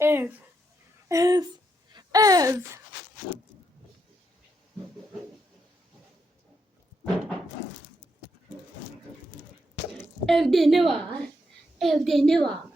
Ev. Ev. Ev. Evde ne var? Evde ne var?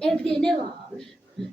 Evde ne var?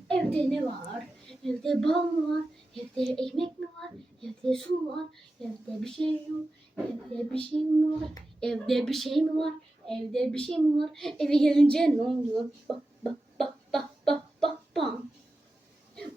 Evde ne var? Evde bal mı var? Evde ekmek mi var? Evde su mu var? Evde bir şey yok. Evde bir şey mi var? Evde bir şey mi var? Evde bir şey mi var? Eve gelince ne oluyor? Bak bak bak bak bak bak bam.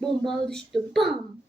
Bomba düştü bam.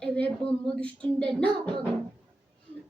Eve bomba düştüğünde ne yapalım?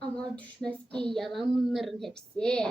Ama düşmez ki yalan bunların hepsi.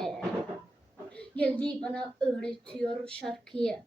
Geldi bana öğretiyor şarkıyı.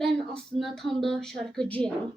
Ben aslında tam da şarkıcıyım.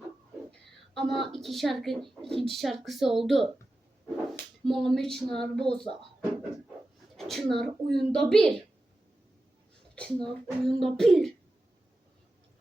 Ama iki şarkı, ikinci şarkısı oldu. Muhammed Çınar Boza. Çınar oyunda bir. Çınar oyunda bir.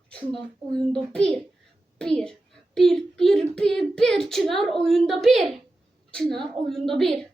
Çınar oyunda bir. Bir. Bir, bir, bir, bir. Çınar oyunda bir. Çınar oyunda bir.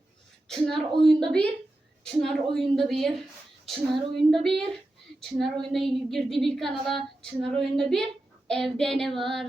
Çınar oyunda bir. Çınar oyunda bir. Çınar oyunda bir. Çınar oyunda girdi bir kanala. Çınar oyunda bir. Evde ne var?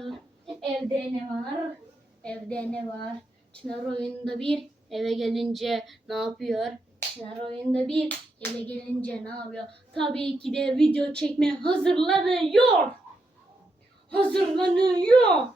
Evde ne var? Evde ne var? Çınar oyunda bir. Eve gelince ne yapıyor? Çınar oyunda bir. Eve gelince ne yapıyor? Tabii ki de video çekme hazırlanıyor. Hazırlanıyor.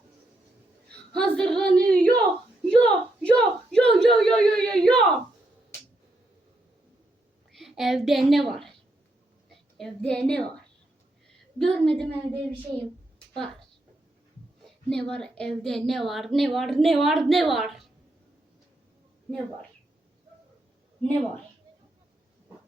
Hazırlanıyor. Yo yo yo yo yo yo yo yo. Evde ne var? Evde ne var? Görmedim evde bir şey var. Ne var evde ne var ne var ne var ne var? Ne var? Ne var?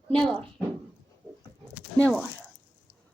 Ne var? Ne var?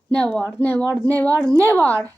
Ne var? Ne var? Ne var? Ne var?